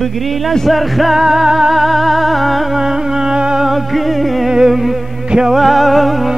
بگری لەسەر خاکم کەواشینم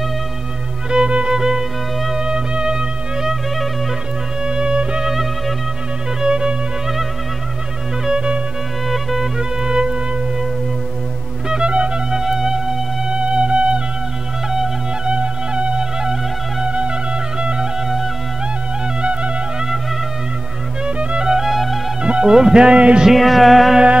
دەژیان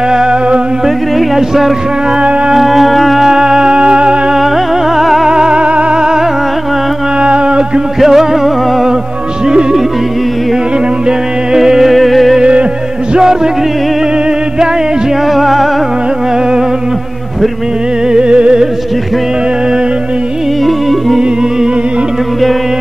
بگری لە سەرخاکم کەوە شیرینم دەوێ زۆر بگری داژیان فرمێشکی خوێنینم دەوێ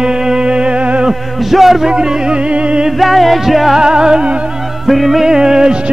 زۆر بگری داژیان تخنين مداخ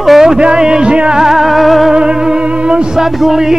ودايجان من صدق لي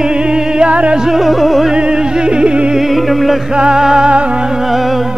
يا رسول زين ملخاق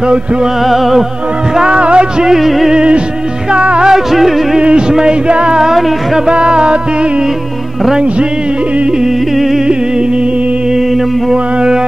خوتوا خاجش خاجش ميداني خباتي رنجيني نموال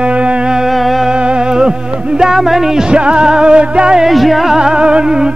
دامني شاو دايجان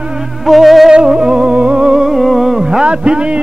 بو هاتني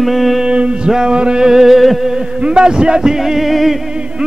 من زوري بسيتي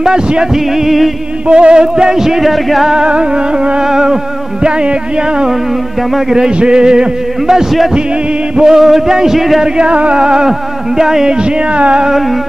بسيتي بودنشي درقاو دايق يوم دمقرشي بسيتي بودنشي درقاو دايق يوم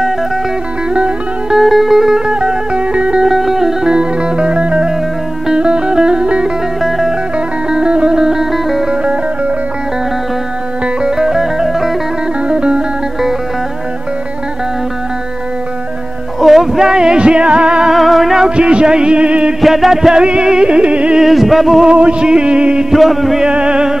مقرشي وفايشان أو كيشي كذا تويز ببوشي توفيا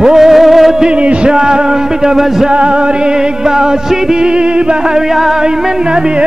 خود نشان بدا بزارك باسيدي بهوياي من نبي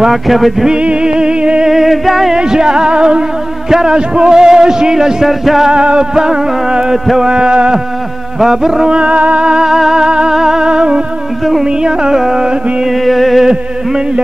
وكبد بي دايشان كرش بوشي لسرتا فاتوا باب الرواه دنيا من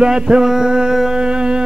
باتوا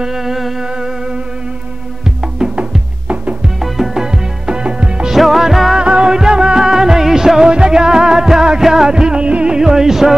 شوانا أو دماني شو دقاتا كاتني ويشو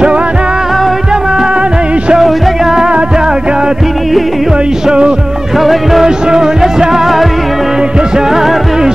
شوانا أو دماني شو دقاتا كاتني ويشو خلق نوشو لساوي من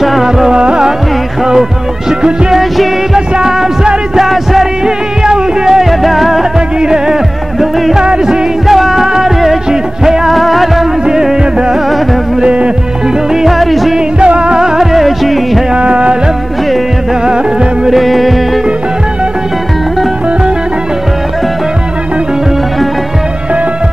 شهر رواني خو شكو تيشي بسام سرتا سري يودي يدا دقيرة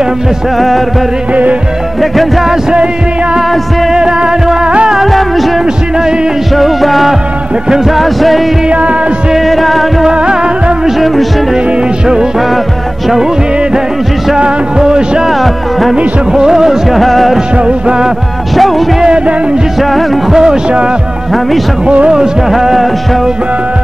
شم نسار بريدي لكن زا سيري يا سيران وعالم شمشني شوبا لكن زا سيري يا سيران وعالم شمشني شوبا شوبي دنجشان خوشا هميشه خوش هر شوبا شوبي دنجشان خوشا هميشه خوش هر شوبا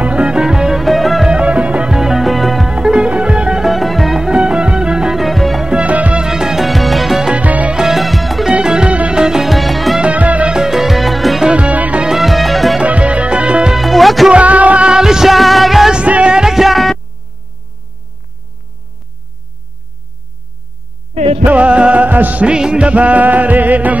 تەوە ئەسرین دەبارێنم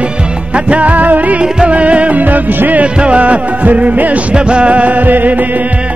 هەتاوری دڵم دەبژێتەوە فرمێش دەبارێنێ.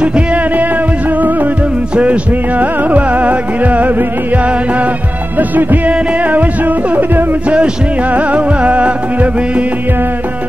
دەسووتێنێ وزودم چشنیا واگرە بریانە دەسووتێنێ وزودم چشنیا واگرە بریانە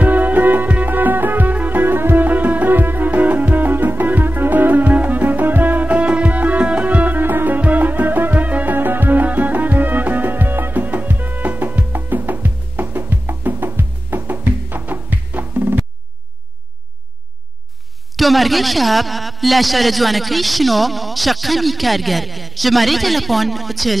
تۆمارگەی شاب لە شارە جوانەکەی شنۆ شەقەمی کارگەر. ژمارەی تەلەفۆن چل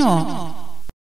نۆ.